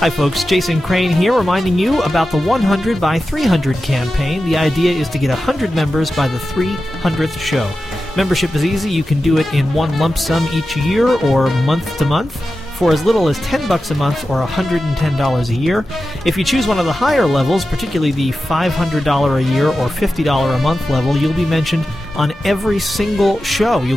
Hi, folks. Jason Crane here, reminding you about the 100 by 300 campaign. The idea is to get 100 members by the 300th show. Membership is easy. You can do it in one lump sum each year or month to month for as little as 10 bucks a month or $110 a year. If you choose one of the higher levels, particularly the $500 a year or $50 a month level, you'll be mentioned on every single show. You'll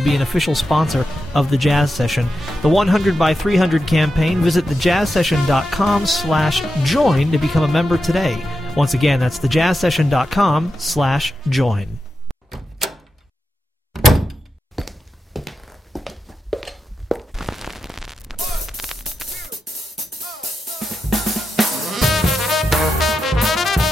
be an official sponsor of the Jazz Session. The 100 by 300 campaign, visit thejazzsession.com slash join to become a member today. Once again, that's thejazzsession.com slash join.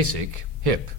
Basic Hip.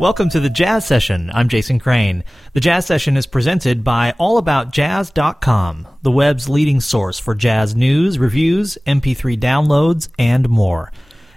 Welcome to the Jazz Session. I'm Jason Crane. The Jazz Session is presented by AllAboutJazz.com, the web's leading source for jazz news, reviews, MP3 downloads, and more.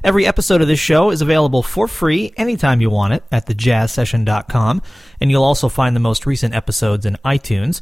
Every episode of this show is available for free anytime you want it at thejazzsession.com, and you'll also find the most recent episodes in iTunes.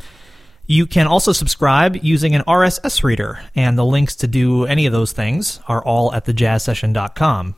You can also subscribe using an RSS reader, and the links to do any of those things are all at thejazzsession.com.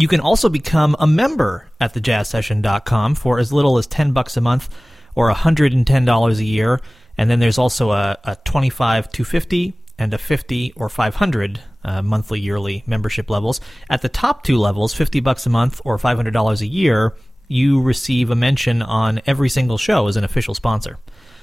You can also become a member at thejazzsession.com for as little as 10 bucks a month or $110 a year. And then there's also a, a 25 250 and a 50 or 500 uh, monthly yearly membership levels. At the top two levels, 50 bucks a month or $500 a year, you receive a mention on every single show as an official sponsor.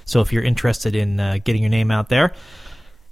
So if you're interested in uh, getting your name out there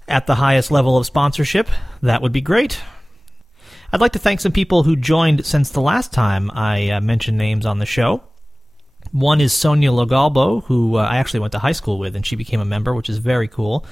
at the highest level of sponsorship, that would be great. I'd like to thank some people who joined since the last time I uh, mentioned names on the show. One is Sonia Logalbo, who uh, I actually went to high school with, and she became a member, which is very cool.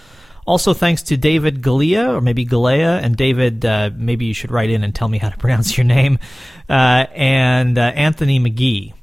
Also, thanks to David Galea, or maybe Galea, and David, uh, maybe you should write in and tell me how to pronounce your name, uh, and uh, Anthony McGee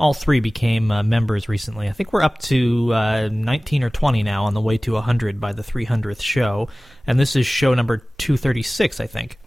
all three became uh, members recently. I think we're up to uh, 19 or 20 now on the way to 100 by the 300th show. And this is show number 236, I think.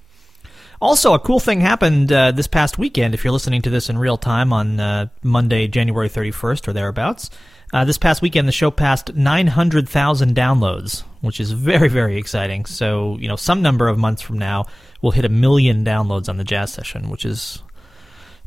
Also, a cool thing happened uh, this past weekend if you're listening to this in real time on uh, Monday, January 31st or thereabouts. Uh, this past weekend, the show passed 900,000 downloads, which is very, very exciting. So, you know, some number of months from now, we'll hit a million downloads on the jazz session, which is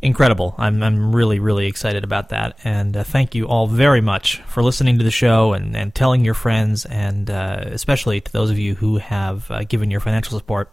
incredible. I'm, I'm really, really excited about that. And uh, thank you all very much for listening to the show and, and telling your friends, and uh, especially to those of you who have uh, given your financial support.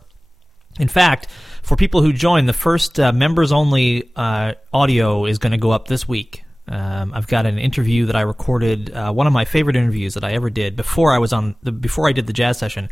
In fact, for people who join, the first uh, members only uh, audio is going to go up this week. Um, I've got an interview that I recorded, uh, one of my favorite interviews that I ever did before I was on the before I did the jazz session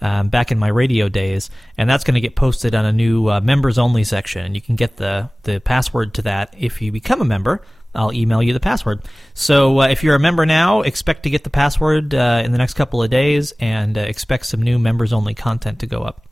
um, back in my radio days, and that's going to get posted on a new uh, members only section. You can get the the password to that if you become a member. I'll email you the password. So uh, if you're a member now, expect to get the password uh, in the next couple of days, and uh, expect some new members only content to go up.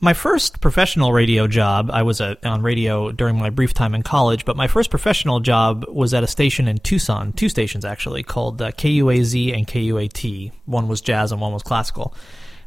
My first professional radio job, I was a, on radio during my brief time in college, but my first professional job was at a station in Tucson, two stations actually, called uh, KUAZ and KUAT. One was jazz and one was classical,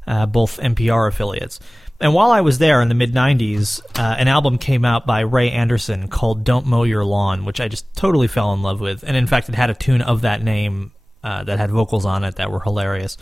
uh, both NPR affiliates. And while I was there in the mid 90s, uh, an album came out by Ray Anderson called Don't Mow Your Lawn, which I just totally fell in love with. And in fact, it had a tune of that name uh, that had vocals on it that were hilarious.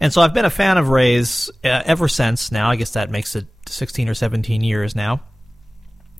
And so I've been a fan of Ray's uh, ever since now. I guess that makes it 16 or 17 years now.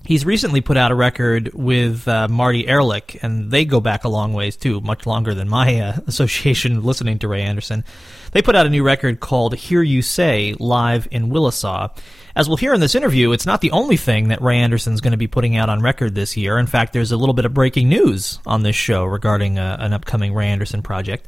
He's recently put out a record with uh, Marty Ehrlich, and they go back a long ways too, much longer than my uh, association listening to Ray Anderson. They put out a new record called Hear You Say live in Willisau. As we'll hear in this interview, it's not the only thing that Ray Anderson's going to be putting out on record this year. In fact, there's a little bit of breaking news on this show regarding uh, an upcoming Ray Anderson project.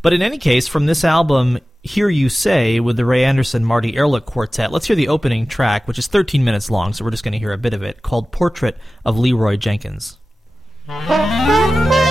But in any case, from this album, Hear You Say, with the Ray Anderson Marty Ehrlich Quartet, let's hear the opening track, which is 13 minutes long, so we're just going to hear a bit of it, called Portrait of Leroy Jenkins.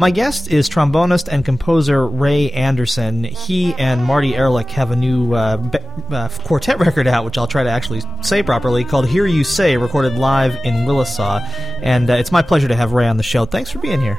My guest is trombonist and composer Ray Anderson. He and Marty Ehrlich have a new uh, be- uh, quartet record out, which I'll try to actually say properly, called Hear You Say, recorded live in Willisau. And uh, it's my pleasure to have Ray on the show. Thanks for being here.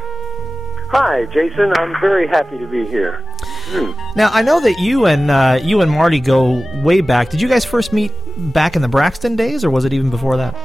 Hi, Jason. I'm very happy to be here. Hmm. Now I know that you and uh, you and Marty go way back. Did you guys first meet back in the Braxton days, or was it even before that?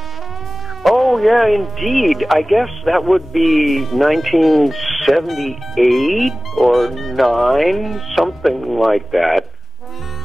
Oh yeah, indeed. I guess that would be 1978 or nine, something like that.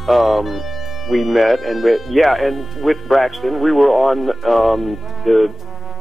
Um, we met, and we, yeah, and with Braxton, we were on um, the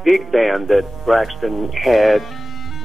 big band that Braxton had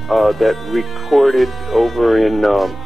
uh, that recorded over in um,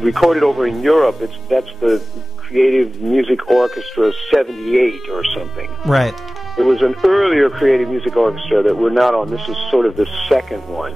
recorded over in Europe. It's that's the Creative Music Orchestra '78 or something. Right. It was an earlier Creative Music Orchestra that we're not on. This is sort of the second one.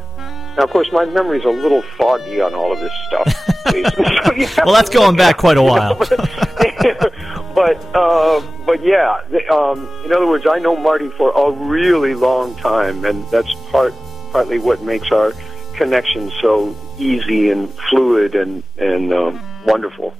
Now, of course, my memory's a little foggy on all of this stuff. so well, that's going back quite a while. but uh, but yeah, um, in other words, I know Marty for a really long time, and that's part partly what makes our connection so easy and fluid and and um, wonderful.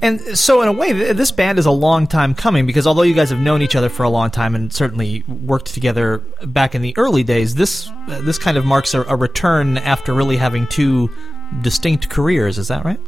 And so, in a way, this band is a long time coming because although you guys have known each other for a long time and certainly worked together back in the early days, this uh, this kind of marks a, a, return after really having two distinct careers. Is that right?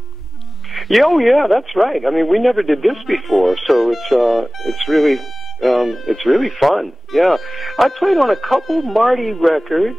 Yeah, oh yeah, that's right. I mean, we never did this before, so it's uh, it's really um, it's really fun. Yeah, I played on a couple Marty records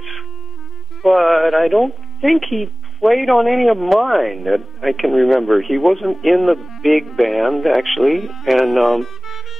but I don't think he played on any of mine that I can remember. He wasn't in the big band actually, and um,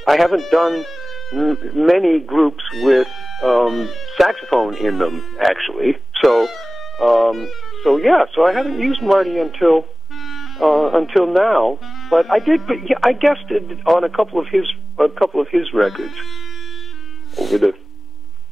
I haven't done m- many groups with um, saxophone in them actually. So, um, so yeah, so I haven't used Marty until uh, until now. But I did, but yeah, I guessed on a couple of his a couple of his records over the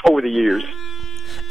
over the years.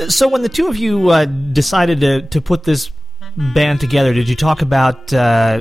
So when the two of you uh, decided to to put this band together, did you talk about uh,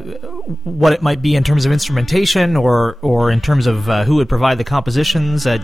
what it might be in terms of instrumentation, or or in terms of uh, who would provide the compositions? Uh,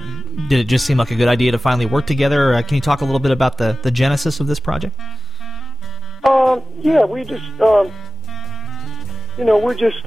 did it just seem like a good idea to finally work together? Uh, can you talk a little bit about the the genesis of this project? Um, yeah, we just um, you know we're just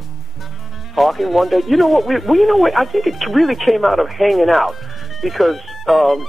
talking one day. You know what? We, we you know what? I think it really came out of hanging out because. Um,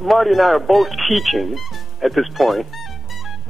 Marty and I are both teaching at this point,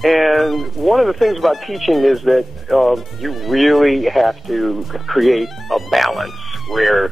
and one of the things about teaching is that uh, you really have to create a balance where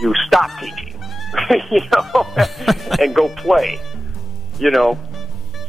you stop teaching, you know, and go play, you know.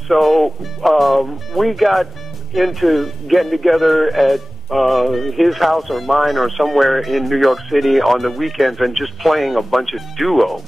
So um, we got into getting together at uh, his house or mine or somewhere in New York City on the weekends and just playing a bunch of duo,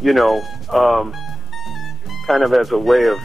you know. Um, kind of as a way of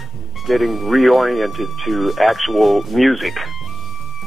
getting reoriented to actual music.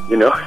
You know,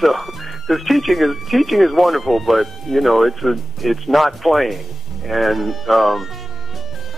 so because teaching is teaching is wonderful, but you know it's a it's not playing, and um,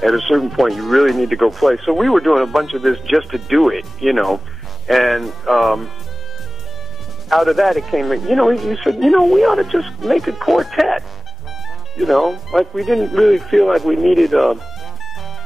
at a certain point you really need to go play. So we were doing a bunch of this just to do it, you know, and um, out of that it came. You know, you said, you know, we ought to just make a quartet you know, like we didn't really feel like we needed a,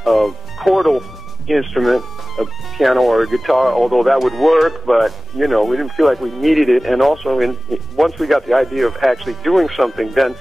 a chordal instrument, a piano or a guitar, although that would work, but, you know, we didn't feel like we needed it. And also, in, once we got the idea of actually doing something, then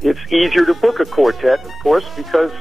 it's easier to book a quartet, of course, because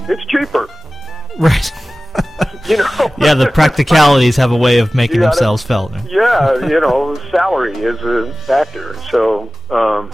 it's cheaper. Right. you know. yeah, the practicalities have a way of making gotta, themselves felt. Yeah, you know, salary is a factor. So, um,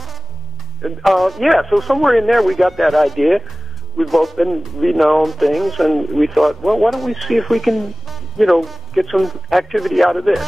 uh, yeah, so somewhere in there we got that idea. We've both been reading our own things, and we thought, well, why don't we see if we can, you know, get some activity out of this.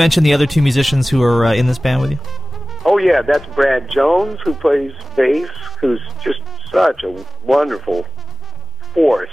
Mention the other two musicians who are uh, in this band with you? Oh yeah, that's Brad Jones who plays bass, who's just such a wonderful force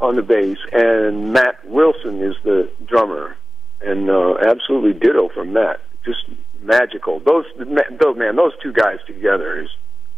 on the bass, and Matt Wilson is the drummer, and uh, absolutely ditto from Matt. Just magical. Those, those man, those two guys together is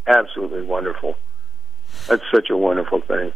absolutely wonderful. That's such a wonderful thing.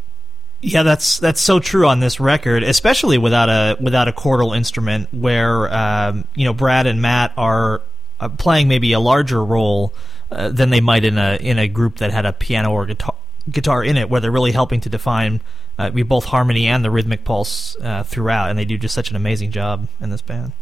Yeah, that's that's so true on this record, especially without a without a chordal instrument, where um, you know Brad and Matt are uh, playing maybe a larger role uh, than they might in a in a group that had a piano or guitar guitar in it, where they're really helping to define uh, both harmony and the rhythmic pulse uh, throughout, and they do just such an amazing job in this band.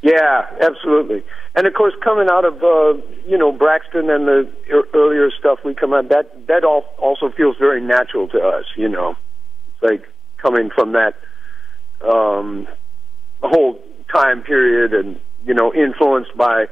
Yeah, absolutely. And of course, coming out of uh, you know Braxton and the earlier stuff we come out, that that all also feels very natural to us. You know, like coming from that um, whole time period, and you know, influenced by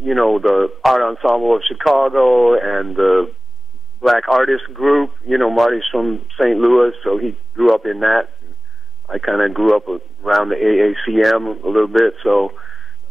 you know the art ensemble of Chicago and the black artist group. You know, Marty's from St. Louis, so he grew up in that I kind of grew up around the AACM a little bit, so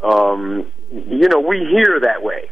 um, you know we hear that way.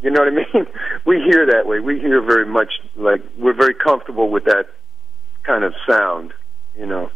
You know what I mean? we hear that way. We hear very much like we're very comfortable with that kind of sound. You know.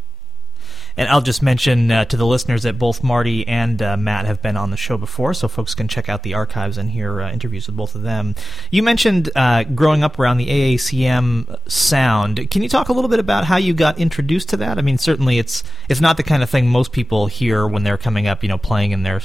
And I'll just mention uh, to the listeners that both Marty and uh, Matt have been on the show before, so folks can check out the archives and hear uh, interviews with both of them. You mentioned uh, growing up around the AACM sound. Can you talk a little bit about how you got introduced to that? I mean, certainly it's it's not the kind of thing most people hear when they're coming up, you know, playing in their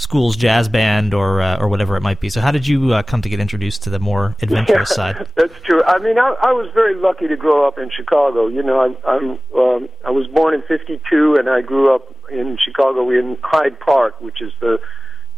school's jazz band or uh, or whatever it might be. So, how did you uh, come to get introduced to the more adventurous yeah, side? That's true. I mean, I, I was very lucky to grow up in Chicago. You know, I, I'm um, I was born in '52, and I grew up in Chicago in Hyde Park, which is the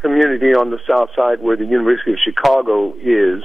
community on the south side where the University of Chicago is.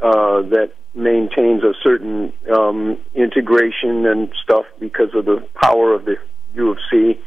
Uh, that maintains a certain um, integration and stuff because of the power of the U of C.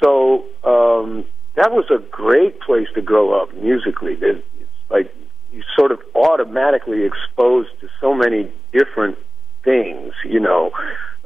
So um, that was a great place to grow up musically. It's like you sort of automatically exposed to so many different things, you know,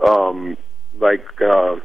um, like uh,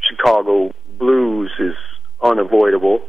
Chicago blues is unavoidable,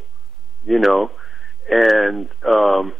you know, and um,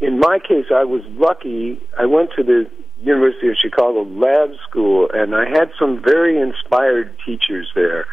in my case, I was lucky. I went to the University of Chicago Lab School, and I had some very inspired teachers there.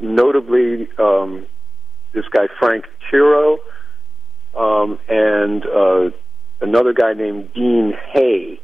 Notably, um, this guy Frank Tirro, um, and uh, another guy named Dean Hey,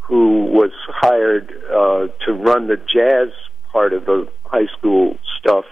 who was hired uh, to run the jazz part of the high school stuff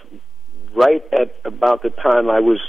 right at about the time I was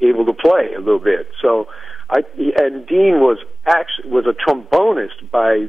able to play a little bit. So I and Dean was actually was a trombonist by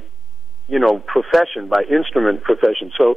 you know profession by instrument profession. So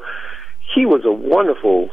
he was a wonderful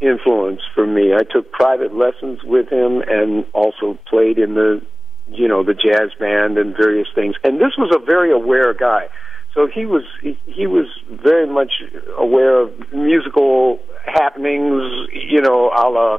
influence for me. I took private lessons with him and also played in the you know the jazz band and various things. And this was a very aware guy. So he was he, he was very much aware of musical happenings, you know, a la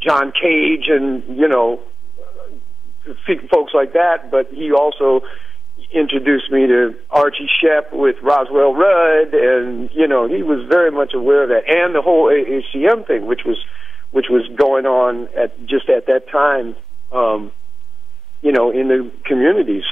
John Cage and you know uh, folks like that. But he also introduced me to Archie Shepp with Roswell Rudd, and you know he was very much aware of that, and the whole AACM thing, which was which was going on at just at that time, um, you know, in the communities.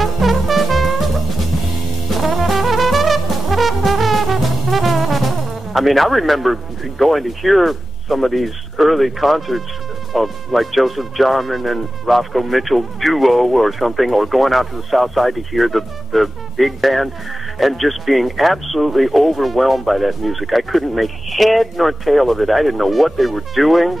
I remember going to hear some of these early concerts of like Joseph Jarman and Roscoe Mitchell duo or something, or going out to the South Side to hear the the big band, and just being absolutely overwhelmed by that music. I couldn't make head nor tail of it. I didn't know what they were doing,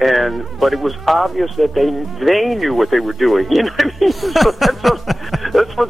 and but it was obvious that they they knew what they were doing. You know what I mean? so that's what,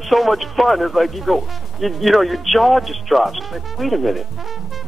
so much fun. Is like you go, you, you know, your jaw just drops. It's like, wait a minute,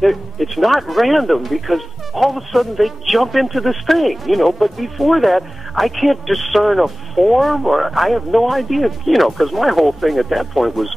They're, it's not random because all of a sudden they jump into this thing, you know. But before that, I can't discern a form, or I have no idea, you know, because my whole thing at that point was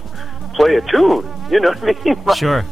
play a tune. You know what I mean? Sure.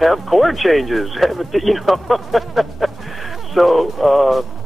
have chord changes. Have a, you know. so uh,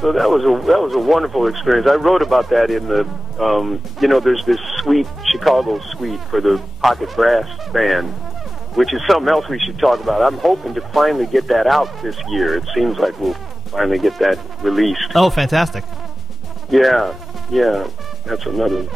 so that was a that was a wonderful experience. I wrote about that in the um, you know there's this suite Chicago suite for the Pocket Brass Band, which is something else we should talk about. I'm hoping to finally get that out this year. It seems like we'll finally get that released. Oh, fantastic! Yeah, yeah, that's another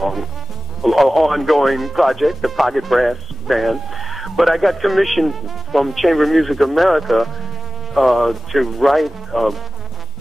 ongoing project, the Pocket Brass Band. But I got commissioned from Chamber Music America uh, to write a,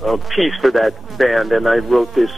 a piece for that band, and I wrote this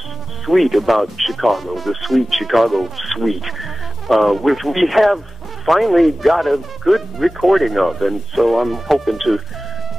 suite about Chicago, the Sweet Chicago Suite, uh, which we have finally got a good recording of, and so I'm hoping to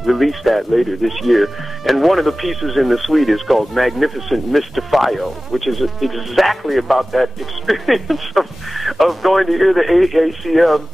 release that later this year. And one of the pieces in the suite is called Magnificent Mystifio, which is exactly about that experience of, of going to hear the AACM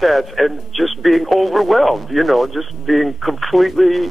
cats and just being overwhelmed, you know, just being completely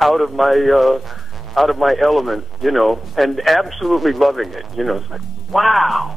out of my uh, out of my element, you know, and absolutely loving it. You know, it's like wow.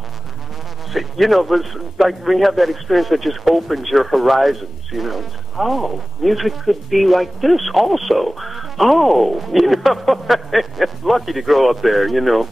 So, you know, it's like when you have that experience that just opens your horizons. You know, it's, oh, music could be like this also. Oh, you know, lucky to grow up there. You know.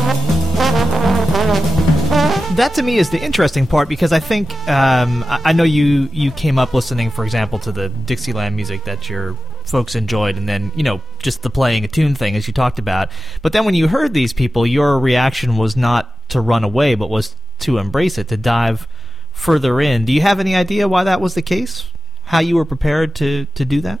Interesting part because I think um, I, I know you you came up listening, for example, to the Dixieland music that your folks enjoyed, and then you know just the playing a tune thing as you talked about. But then when you heard these people, your reaction was not to run away, but was to embrace it, to dive further in. Do you have any idea why that was the case? How you were prepared to to do that?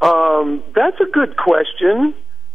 Um, that's a good question.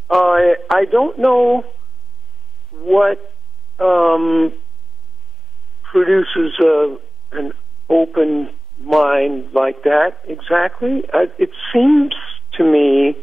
Uh, I don't know what um, produces a, an open mind like that exactly. I, it seems to me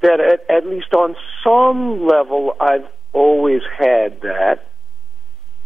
that at, at least on some level I've always had that,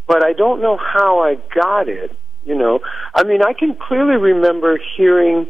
but I don't know how I got it. You know, I mean, I can clearly remember hearing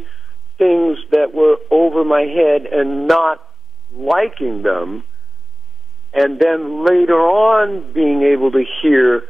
things that were over my head and not liking them, and then later on being able to hear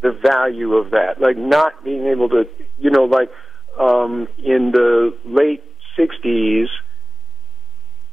the value of that, like not being able to, you know, like um, in the late '60s,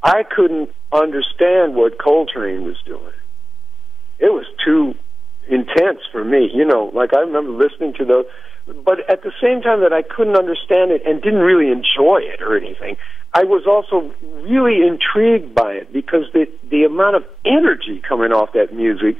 I couldn't understand what Coltrane was doing. It was too intense for me, you know. Like I remember listening to those, but at the same time that I couldn't understand it and didn't really enjoy it or anything, I was also really intrigued by it because the the amount of energy coming off that music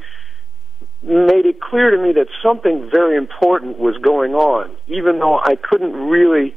made it clear to me that something very important was going on, even though I couldn't really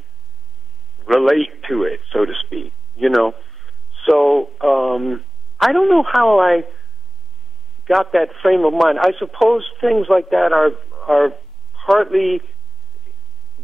relate to it, so to speak. You know, so um, I don't know how I got that frame of mind. I suppose things like that are are partly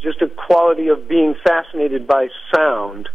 just a quality of being fascinated by sound.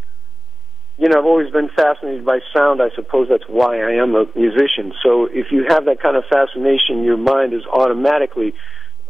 You know, I've always been fascinated by sound. I suppose that's why I am a musician. So if you have that kind of fascination, your mind is automatically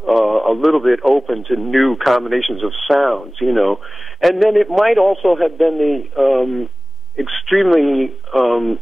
uh, a little bit open to new combinations of sounds, you know. And then it might also have been the um, extremely um,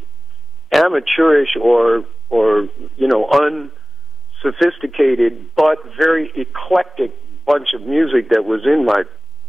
amateurish or or you know unsophisticated but very eclectic bunch of music that was in my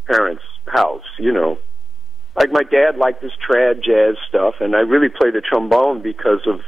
parents' house. You know, like my dad liked this trad jazz stuff, and I really played the trombone because of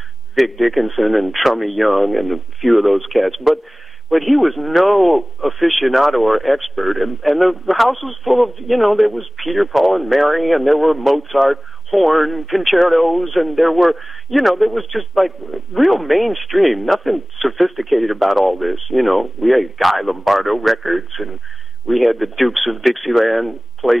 Vic Dickenson and Trummy Young and a few of those cats. But but he was no aficionado or expert, and and the, the house was full of you know there was Peter Paul and Mary, and there were Mozart horn concertos, and there were, you know, there was just like real mainstream, nothing sophisticated about all this. You know, we had Guy Lombardo records, and we had the Dukes of Dixieland play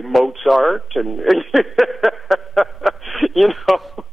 Mozart, and you know.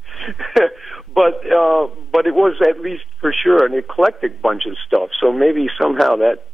but uh, but it was at least for sure an eclectic bunch of stuff. So maybe somehow that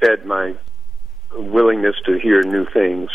fed my willingness to hear new things.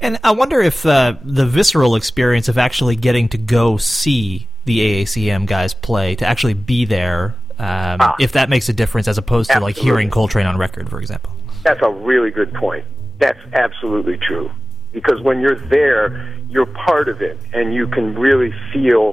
And I wonder if uh, the visceral experience of actually getting to go see the AACM guys play, to actually be there, um, ah, if that makes a difference as opposed to absolutely. like hearing Coltrane on record, for example. That's a really good point. That's absolutely true. Because when you're there, you're part of it, and you can really feel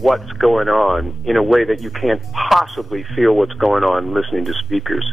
what's going on in a way that you can't possibly feel what's going on listening to speakers.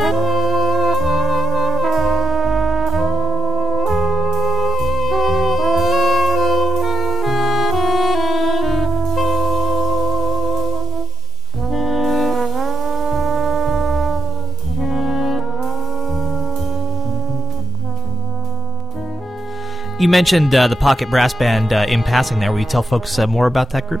You mentioned uh, the Pocket Brass Band uh, in passing there. Will you tell folks uh, more about that group?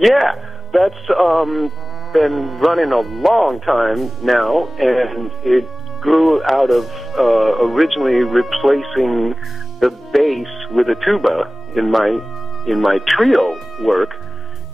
Yeah, that's um, been running a long time now, and it grew out of uh, originally replacing the bass with a tuba in my in my trio work,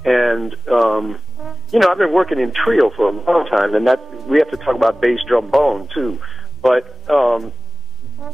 and um, you know I've been working in trio for a long time, and that we have to talk about bass trombone too, but um,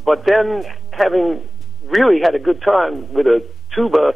but then having really had a good time with a tuba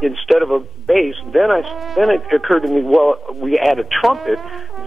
instead of a bass. Then I then it occurred to me, well, we add a trumpet.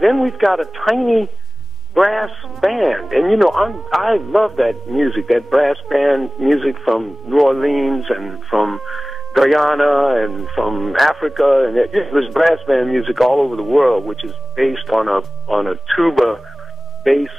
Then we've got a tiny brass band, and you know, I'm I love that music, that brass band music from New Orleans and from Guyana and from Africa, and it, there's brass band music all over the world, which is based on a on a tuba bass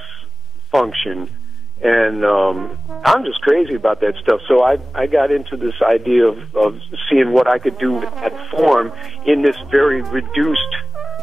function and um, I'm just crazy about that stuff. So I I got into this idea of, of seeing what I could do that form in this very reduced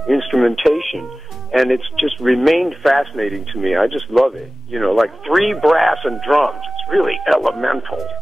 instrumentation, and it's just remained fascinating to me. I just love it. You know, like three brass and drums. It's really elemental.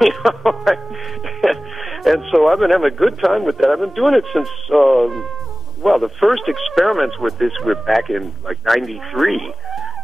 You know, and so I've been having a good time with that. I've been doing it since. Um, well, the first experiments with this were back in like '93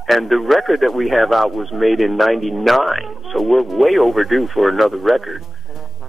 and the record that we have out was made in 99, so we're way overdue for another record.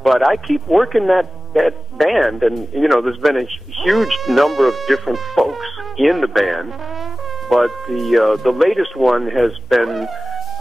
But I keep working that that band, and you know, there's been a huge number of different folks in the band, but the uh, the latest one has been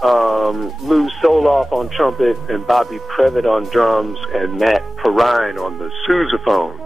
um, Lew Soloff on trumpet and Bobby Previte on drums and Matt Perrine on the sousaphone.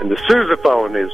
And the sousaphone is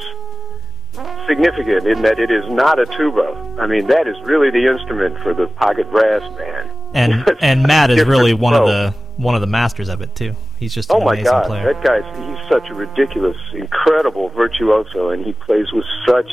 significant in that it is not a tuba. I mean, that is really the instrument for the pocket brass band. And and Matt is really one of the one of the masters of it too. He's just an oh my amazing god, player. that guy's he's such a ridiculous, incredible virtuoso, and he plays with such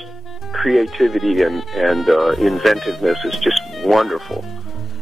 creativity and and uh, inventiveness. It's just wonderful.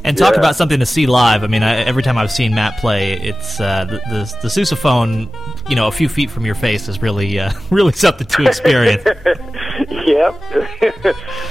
And talk Yeah. about something to see live. I mean, I, every time I've seen Matt play, it's uh, the, the the sousaphone, you know, a few feet from your face is really uh, really something to experience. yep,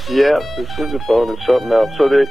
yep. The sousaphone is something else. So the,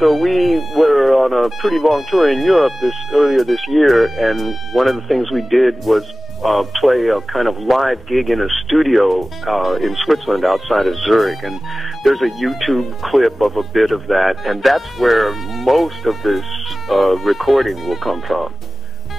so we were on a pretty long tour in Europe this earlier this year, and one of the things we did was uh, play a kind of live gig in a studio uh, in Switzerland outside of Zurich, and there's a YouTube clip of a bit of that, and that's where most of this uh, recording will come from.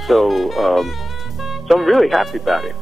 So, um, so I'm really happy about it.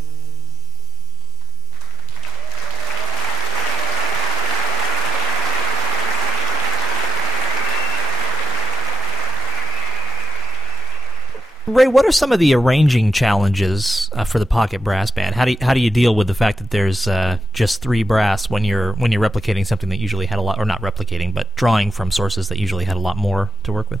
Ray, what are some of the arranging challenges uh, for the pocket brass band? How do you, how do you deal with the fact that there's uh, just three brass when you're when you're replicating something that usually had a lot, or not replicating, but drawing from sources that usually had a lot more to work with?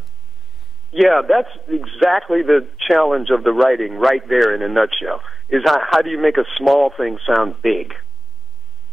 Yeah, that's exactly the challenge of the writing, right there in a nutshell. Is how, how do you make a small thing sound big?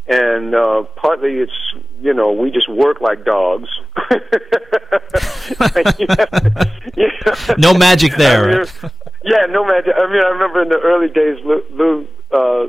And uh, partly it's you know we just work like dogs. yeah. No magic there. I mean, yeah, no magic. I mean, I remember in the early days, Lew, Lew uh,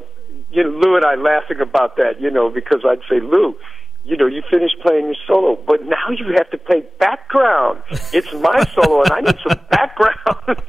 you know, Lew and I laughing about that, you know, because I'd say, Lew, you know, you finished playing your solo, but now you have to play background. It's my solo, and I need some background.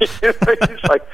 You know, He's like,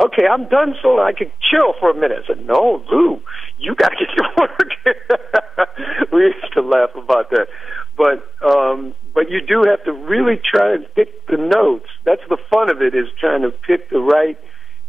okay, I'm done solo. I can chill for a minute. I said, no, Lew, you got to get to work. we used to laugh about that, but um, but you do have to really try and pick the notes. That's the fun of it is trying to pick the right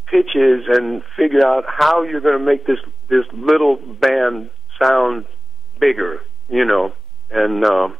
pitches and figure out how you're going to make this this little band sound bigger, you know. And um,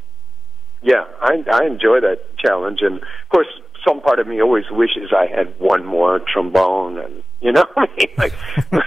yeah, I I enjoy that challenge, and of course, some part of me always wishes I had one more trombone, and you know, what I mean, like,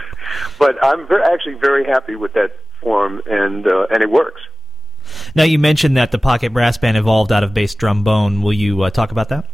but I'm very, actually very happy with that form, and uh, and it works. Now you mentioned that the pocket brass band evolved out of BassDrumBone. Will you uh, talk about that?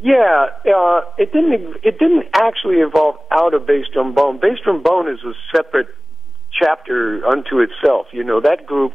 Yeah, uh, it didn't. It didn't actually evolve out of BassDrumBone. Bass trombone is a separate chapter unto itself. You know, that group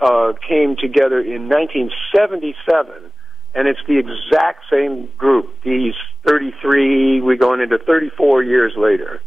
uh, came together in 1977, and it's the exact same group. These 33, we're going into 34 years later.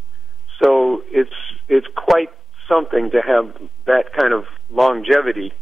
So it's it's quite something to have that kind of longevity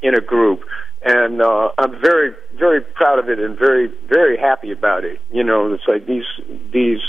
in a group and uh, I'm very, very proud of it and very, very happy about it. You know, it's like these these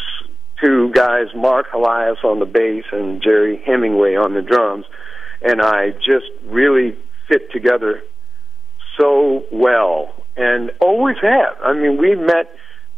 two guys, Mark Helias on the bass and Gerry Hemingway on the drums, and I just really fit together so well, and always have. I mean, we met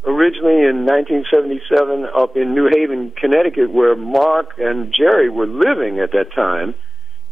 originally in 1977 up in New Haven, Connecticut, where Mark and Gerry were living at that time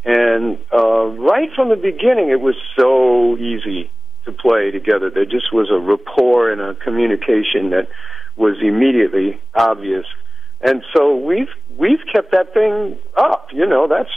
and uh, right from the beginning, it was so easy to play together. There just was a rapport and a communication that was immediately obvious. And so we've we've kept that thing up. You know, that's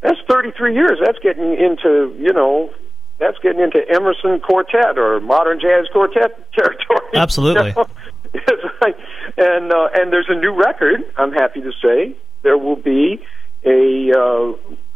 that's 33 years. That's getting into you know that's getting into Emerson quartet or modern jazz quartet territory. Absolutely. You know? and uh, and there's a new record. I'm happy to say there will be a uh,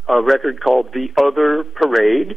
a record called The Other Parade,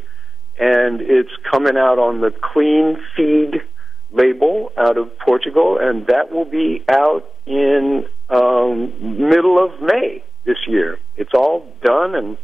and it's coming out on the Clean Feed label out of Portugal, and that will be out in um, middle of May this year. It's all done, and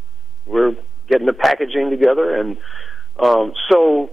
we're getting the packaging together, and um, so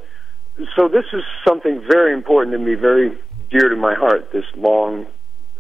so this is something very important to me, very dear to my heart. This long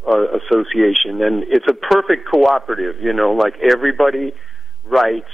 uh, association, and it's a perfect cooperative. You know, like everybody writes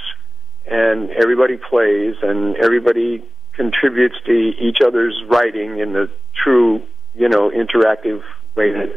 and everybody plays and everybody contributes to each other's writing in the true, you know, interactive way that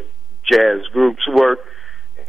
jazz groups work,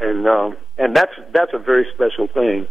and um, and that's that's a very special thing.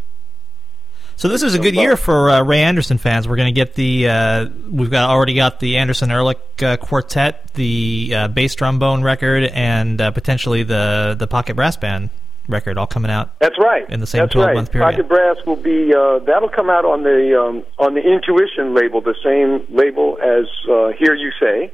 So this is a good year for uh, Ray Anderson fans. We're going to get the uh, we've got already got the Anderson Ehrlich uh, quartet, the uh, BassDrumBone record, and uh, potentially the the pocket brass band record all coming out. That's right. In the same That's 12 right. month period. Pocket Brass will be uh, that'll come out on the um, on the Intuition label, the same label as uh, Hear You Say.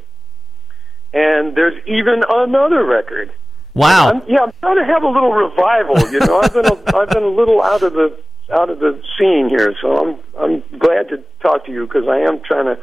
And there's even another record. Wow. I'm, yeah, I'm trying to have a little revival. You know, I've been a, I've been a little out of the out of the scene here, so I'm I'm glad to talk to you because I am trying to,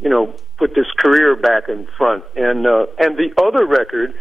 you know, put this career back in front. And uh, and the other record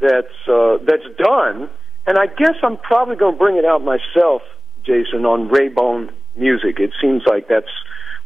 that's uh, that's done and I guess I'm probably going to bring it out myself, Jason, on Raybone Music. It seems like that's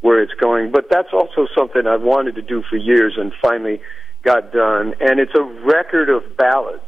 where it's going, but that's also something I've wanted to do for years and finally got done. And it's a record of ballads.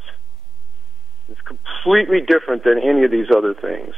It's completely different than any of these other things.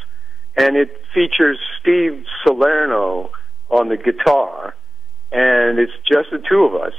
And it features Steve Salerno on the guitar, and it's just the two of us.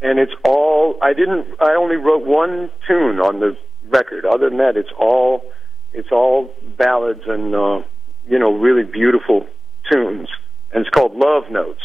And it's all I didn't I only wrote one tune on the record. Other than that, it's all it's all ballads and uh, you know really beautiful tunes, and it's called Love Notes,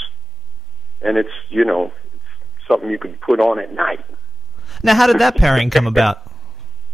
and it's you know it's something you can put on at night. Now, how did that pairing come about?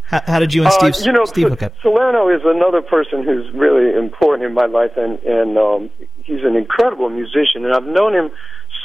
How, how did you and Steve, uh, you know, Steve hook up? Salerno is another person who's really important in my life, and and um, he's an incredible musician, and I've known him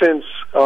since uh,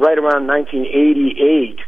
right around 1988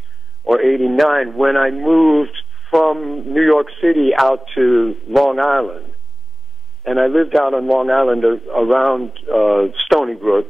or 89 when I moved from New York City out to Long Island, and I lived out on Long Island around uh, Stony Brook,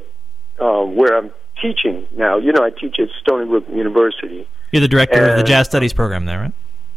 uh, where I'm teaching now. You know, I teach at Stony Brook University. You're the director and of the Jazz Studies program there, right?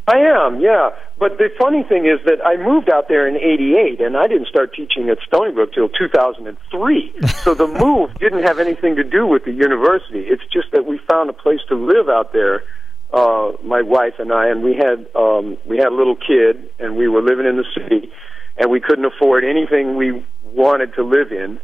I am, yeah. But the funny thing is that I moved out there in '88, and I didn't start teaching at Stony Brook till 2003. so the move didn't have anything to do with the university. It's just that we found a place to live out there uh, my wife and I, and we had um, we had a little kid, and we were living in the city, and we couldn't afford anything we wanted to live in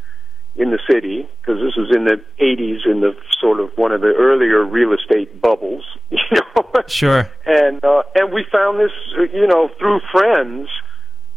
in the city because this was in the 80s, in the sort of one of the earlier real estate bubbles, you know. Sure. And uh, and we found this, you know, through friends.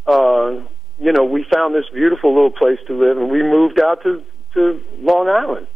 Uh, you know, we found this beautiful little place to live, and we moved out to to Long Island,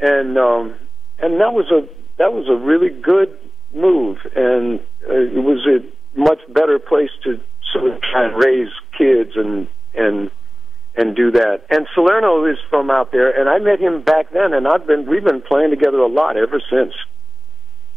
and um, and that was a that was a really good move, and uh, it was a much better place to sort of try and raise kids and and and do that. And Salerno is from out there, and I met him back then, and I've been we've been playing together a lot ever since.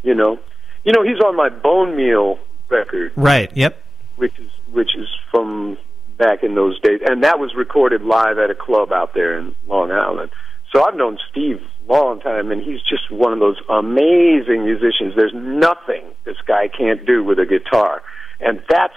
You know, You know, he's on my Bone Meal record, Right. Yep. which is which is from back in those days, and that was recorded live at a club out there in Long Island. So I've known Steve a long time, and he's just one of those amazing musicians. There's nothing this guy can't do with a guitar, and that's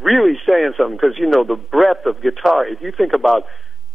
really saying something because you know the breadth of guitar. If you think about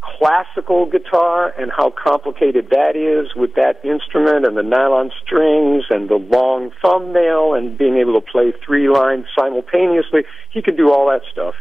classical guitar and how complicated that is with that instrument and the nylon strings and the long thumbnail and being able to play three lines simultaneously, he can do all that stuff.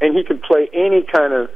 And he can play any kind of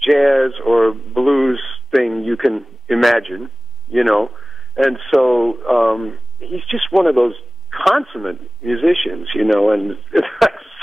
jazz or blues thing you can imagine, you know. And so um he's just one of those consummate musicians, you know, and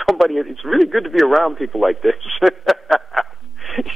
somebody it's really good to be around people like this.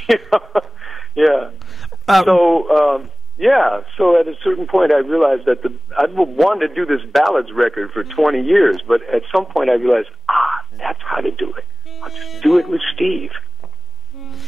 you know? Yeah. Uh, so um, yeah, so at a certain point, I realized that the I'd wanted to do this ballads record for 20 years, but at some point, I realized ah, that's how to do it. I'll just do it with Steve.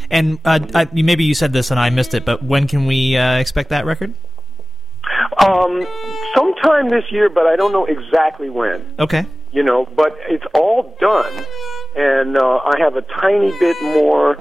And uh, I, maybe you said this and I missed it, but when can we uh, expect that record? Um, sometime this year, but I don't know exactly when. Okay. You know, but it's all done, and uh, I have a tiny bit more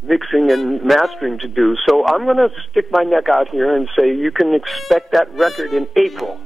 mixing and mastering to do. So I'm going to stick my neck out here and say you can expect that record in April.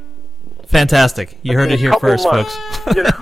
Fantastic. You heard it here first, months, folks. you know?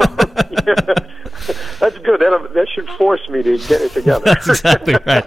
That's good. That, that should force me to get it together. That's exactly right.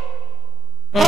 Keeping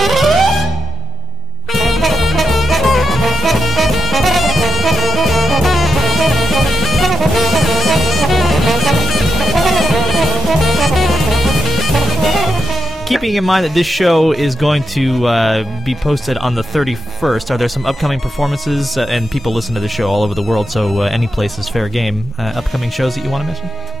in mind that this show is going to uh, be posted on the 31st, are there some upcoming performances? Uh, and people listen to the show all over the world, so uh, any place is fair game. Uh, upcoming shows that you want to mention?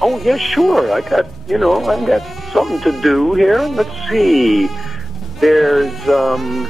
Oh yeah, sure. I got you know I've got something to do here. Let's see. There's um,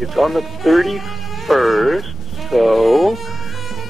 it's on the thirty first, so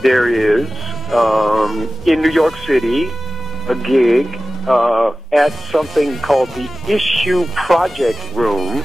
there is um, in New York City a gig uh, at something called the Issue Project Room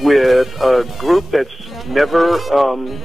with a group that's never um,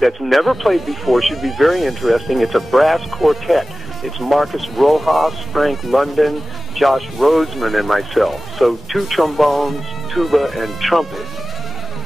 that's never played before. Should be very interesting. It's a brass quartet. It's Marcus Rojas, Frank London, Josh Roseman, and myself. So two trombones, tuba, and trumpet.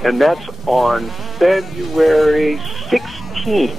And that's on February 16th.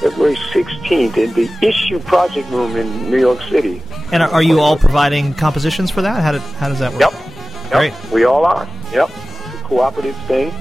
February 16th in the Issue Project Room in New York City. And are, are you all providing compositions for that? How, did, how does that work? Yep. Yep. Great. We all are. Yep. It's a cooperative thing.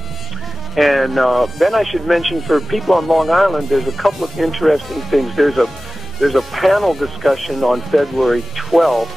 And uh, then I should mention for people on Long Island, there's a couple of interesting things. There's a there's a panel discussion on February 12th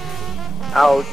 out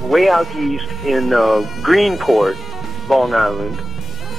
way out east in uh, Greenport, Long Island,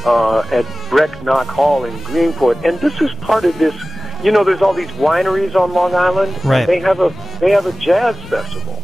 uh, at Brecknock Hall in Greenport. And this is part of this. You know, there's all these wineries on Long Island. Right. They have a they have a jazz festival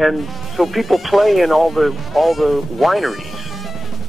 and so people play in all the all the wineries,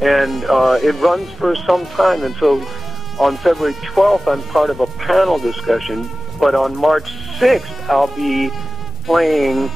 and uh, it runs for some time. And so on February 12th, I'm part of a panel discussion. But on March 6th, I'll be playing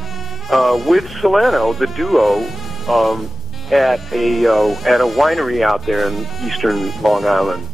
uh, with Salerno, the duo, um, at a uh, at a winery out there in eastern Long Island.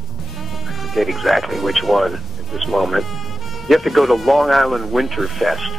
I forget exactly which one at this moment. You have to go to Long Island Winterfest.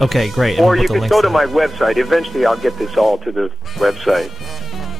Okay, great. Or you can go to my website. Eventually, I'll get this all to the website.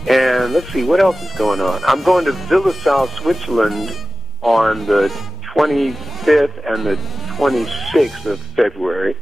And let's see, what else is going on? I'm going to Willisau, Switzerland on the 25th and the 26th of February.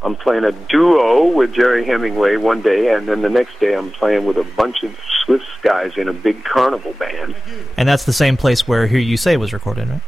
I'm playing a duo with Gerry Hemingway one day, and then the next day I'm playing with a bunch of Swiss guys in a big carnival band. And that's the same place where Hear You Say was recorded, right?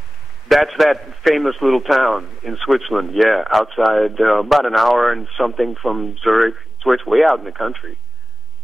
That's that famous little town in Switzerland. Yeah, outside uh, about an hour and something from Zurich. So it's way out in the country.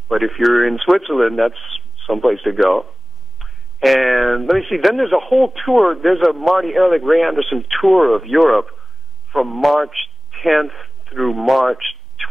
But if you're in Switzerland, that's someplace to go. And let me see. Then there's a whole tour. There's a Marty Ehrlich Ray Anderson tour of Europe from March 10th through March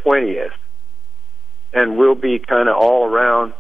20th, and we'll be kind of all around.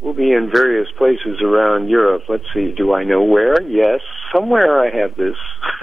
We'll be in various places around Europe. Let's see. Do I know where? Yes, somewhere I have this.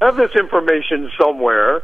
I have this information somewhere.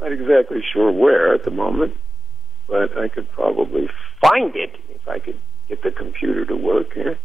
Not exactly sure where at the moment, but I could probably find it if I could get the computer to work here.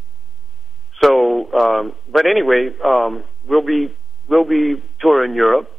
So, um, but anyway, um, we'll be we'll be touring Europe.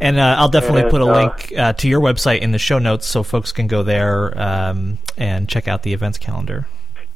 And uh, I'll definitely And, put a uh, link uh, to your website in the show notes so folks can go there um, and check out the events calendar.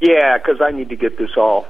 Yeah, because I need to get this all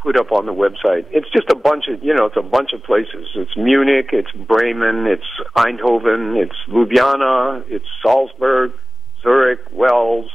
put up on the website. It's just a bunch of you know, it's a bunch of places. It's Munich, it's Bremen, it's Eindhoven, it's Ljubljana, it's Salzburg, Zurich, Wells.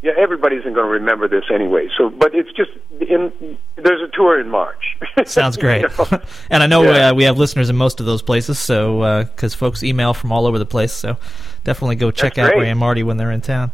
Yeah, everybody's going to remember this anyway. So, but it's just in there's a tour in March. Sounds great. You know? and I know Yeah. uh, we have listeners in most of those places, so because folks email from all over the place, so definitely go check That's out great. Ray and Marty when they're in town.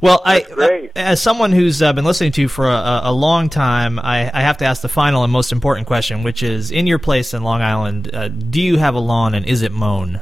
Well, I, great. as someone who's uh, been listening to you for a, a long time, I, I have to ask the final and most important question, which is: In your place in Long Island, uh, do you have a lawn and is it mown?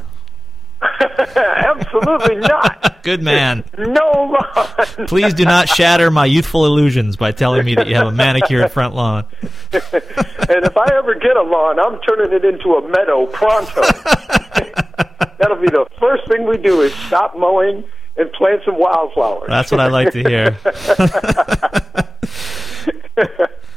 Absolutely not. Good man. No lawn. Please do not shatter my youthful illusions by telling me that you have a manicured front lawn. and if I ever get a lawn, I'm turning it into a meadow pronto. That'll be the first thing we do is stop mowing and plant some wildflowers. That's what I like to hear.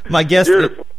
My guest.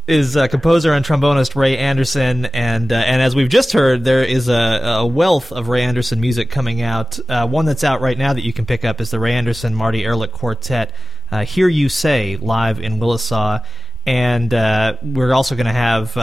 Is uh, composer and trombonist Ray Anderson, and uh, and as we've just heard, there is a, a wealth of Ray Anderson music coming out. Uh, one that's out right now that you can pick up is the Ray Anderson Marty Ehrlich Quartet. Uh, Hear You Say live in Willisau, and uh, we're also going to have.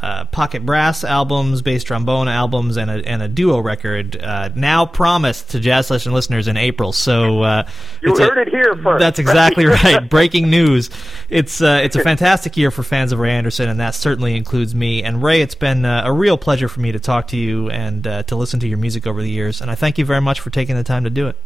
Uh, pocket brass albums, BassDrumBone albums, and a and a duo record uh, now promised to Jazz Session listeners in April. So uh, You it's a- heard it here first. That's exactly right. Breaking news. It's uh, it's a fantastic year for fans of Ray Anderson, and that certainly includes me. And Ray, it's been uh, a real pleasure for me to talk to you and uh, to listen to your music over the years. And I thank you very much for taking the time to do it.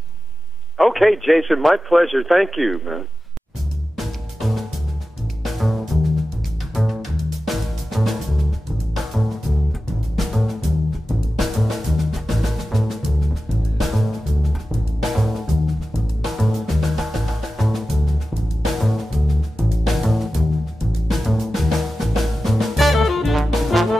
Okay, Jason, my pleasure. Thank you, man.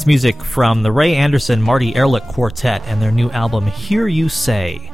That's music from the Ray Anderson Marty Ehrlich Quartet and their new album Hear You Say.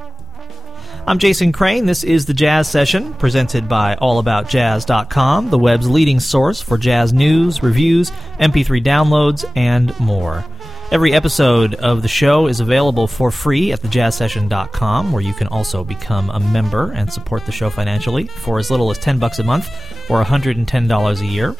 I'm Jason Crane. This is the Jazz Session, presented by AllAboutJazz.com, the web's leading source for jazz news, reviews, MP3 downloads, and more. Every episode of the show is available for free at thejazzsession.com, where you can also become a member and support the show financially for as little as 10 bucks a month or $110 a year.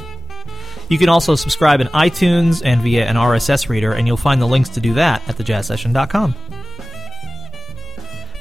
You can also subscribe in iTunes and via an RSS reader, and you'll find the links to do that at thejazzsession.com.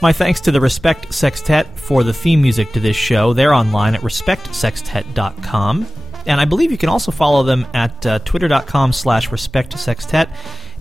My thanks to the Respect Sextet for the theme music to this show. They're online at respectsextet.com. And I believe you can also follow them at uh, twitter.com slash respectsextet.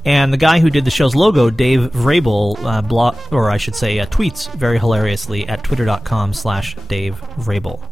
And the guy who did the show's logo, Dave Vrabel, uh, or I should say, uh, tweets very hilariously at twitter.com slash Dave Vrabel.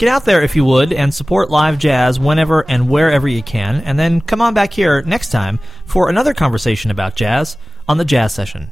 Get out there if you would and support live jazz whenever and wherever you can, and then come on back here next time for another conversation about jazz on the Jazz Session.